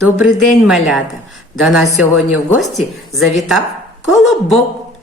Добрий день, малята! До нас сьогодні в гості завітав колобок.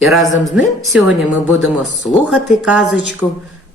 І разом з ним сьогодні ми будемо слухати казочку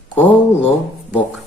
Колобок.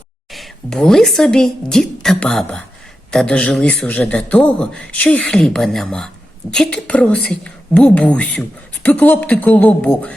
Були собі дід та баба, та дожились уже до того, що й хліба нема. Дід і просить, бабусю, спекла б ти колобок.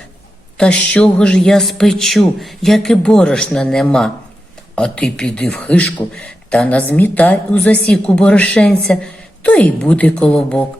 Та з чого ж я спечу, як і борошна нема? А ти піди в хишку та назмітай у засіку борошенця, то й буде колобок.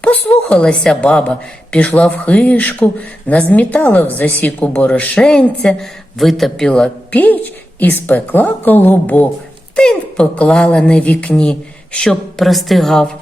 Послухалася баба, пішла в хишку, назмітала в засіку борошенця, витопила піч і спекла колобок, та й поклала на вікні, щоб простигав.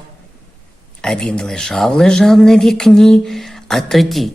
А він лежав, лежав на вікні, а тоді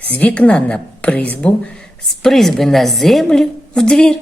з вікна на призьбу, з призьби на землю в двір,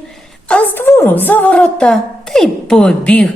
а з двору за ворота та й побіг,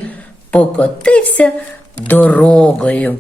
покотився дорогою.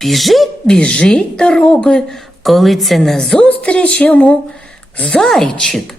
Біжить, біжить дорогою, коли це назустріч йому зайчик.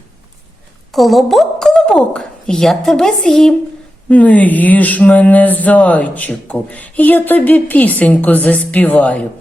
Колобок, колобок, я тебе з'їм. Не їж мене, зайчику, я тобі пісеньку заспіваю.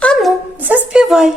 Ану, заспівай.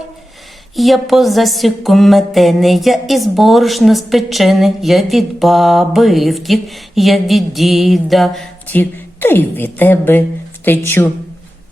Я по засіку метений, я із борошна спечений, я від баби втік, я від діда втік, та й від тебе втечу,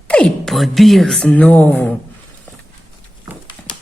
та й побіг знову.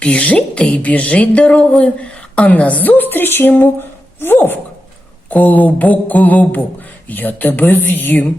Біжить та й біжить дорогою, а назустріч йому вовк. Колобок, колобок, я тебе з'їм.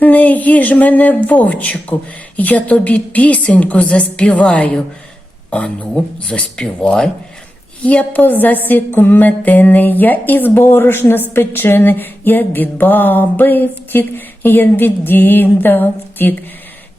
Не їж мене, вовчику, я тобі пісеньку заспіваю. Ану, заспівай. Я по засіку метений, я із борошна спечений, я від баби втік, я від діда втік,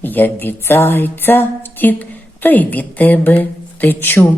я від зайця втік, то й від тебе втечу.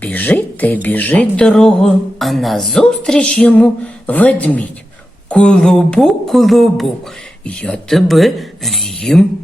Біжить та біжить дорогою, а назустріч йому ведмідь. Колобок, колобок, я тебе з'їм.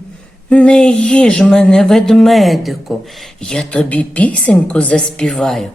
Не їж мене, ведмедику, я тобі пісеньку заспіваю.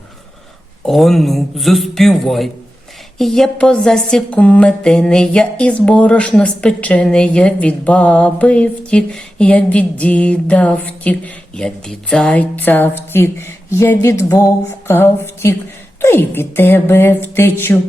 Ану, заспівай. Я по засіку метений, я із борошна спечений, я від баби втік, я від діда втік, я від зайця втік, я від вовка втік, то й від тебе втечу,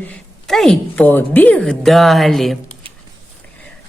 та й побіг далі.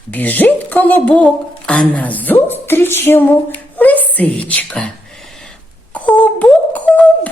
Біжить колобок, а назустріч йому лисичка. Колобок,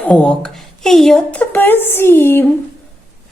колобок, і я тебе з'їм.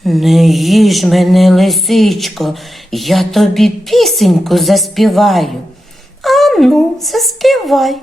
Не їж мене, лисичко, я тобі пісеньку заспіваю. Ану, заспівай.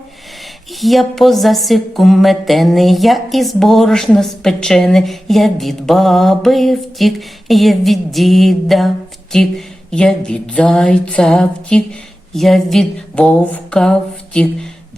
Я по засіку метений, я із борошна спечений, я від баби втік, я від діда втік, я від зайця втік, я від вовка втік,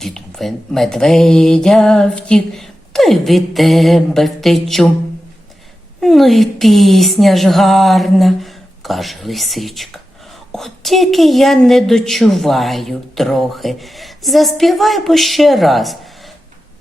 від медведя втік, то й від тебе втечу. Ну і пісня ж гарна, каже лисичка. От тільки я не дочуваю трохи. Заспівай бо ще раз.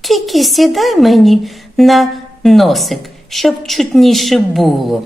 Тільки сідай мені на носик, щоб чутніше було.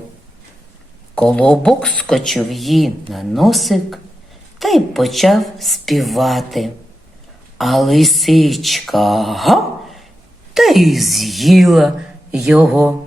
Колобок скочив їй на носик та й почав співати. А лисичка га та й з'їла його.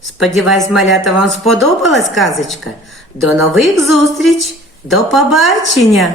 Сподіваюсь, малята, вам сподобалась казочка. До нових зустріч! До побачення!